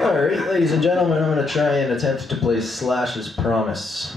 Alright, ladies and gentlemen, I'm going to try and attempt to play Slash's Promise.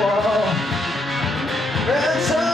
fall. And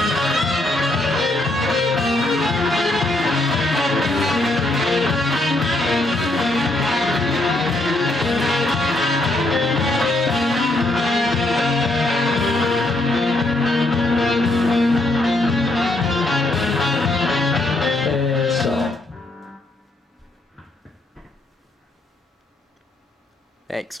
Thanks.